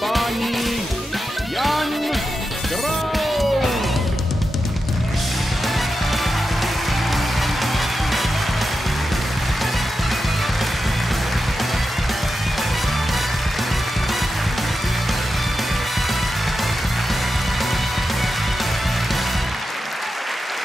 Bonnie Jan Grau.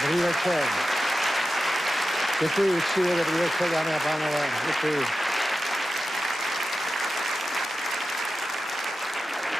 Dobrý večer. Děkuji, určitě, dobrý večer, dámy a pánové. Děkuji.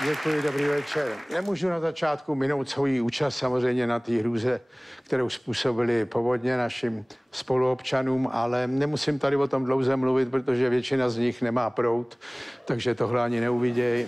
Děkuji, dobrý večer. Nemůžu na začátku minout svůj účast samozřejmě na té hrůze, kterou způsobili povodně našim spoluobčanům, ale nemusím tady o tom dlouze mluvit, protože většina z nich nemá prout, takže tohle ani neuvidějí.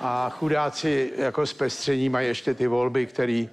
A chudáci jako zpestření mají ještě ty volby, který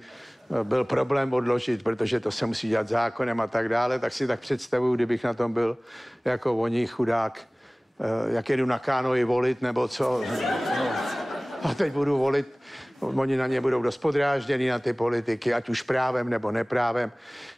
eh, byl problém odložit, protože to se musí dělat zákonem a tak dále, tak si tak představuju, kdybych na tom byl jako oni chudák, jak jedu na kánoji volit nebo co. No. A teď budu volit, oni na ně budou dost podrážděni na ty politiky, ať už právem nebo neprávem.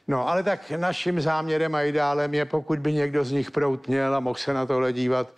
No, ale tak naším záměrem a ideálem je, pokud by někdo z nich proutněl a mohl se na tohle dívat,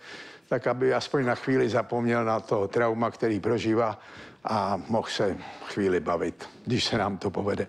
tak aby aspoň na chvíli zapomněl na to trauma, který prožívá a mohl se chvíli bavit, když se nám to povede.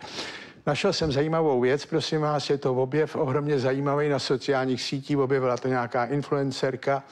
Našel jsem zajímavou věc, prosím vás, je to objev ohromně zajímavý na sociálních sítích, objevila to nějaká influencerka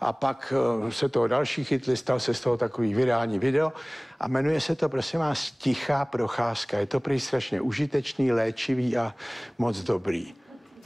a pak eh, se toho další chytli, stal se z toho takový virální video a jmenuje se to, prosím vás, Tichá procházka. Je to prý strašně užitečný, léčivý a moc dobrý.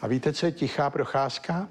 A víte, co je tichá procházka?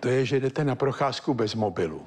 To je, že jdete na procházku bez mobilu.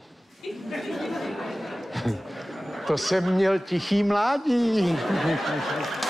to jsem měl tichý mládí.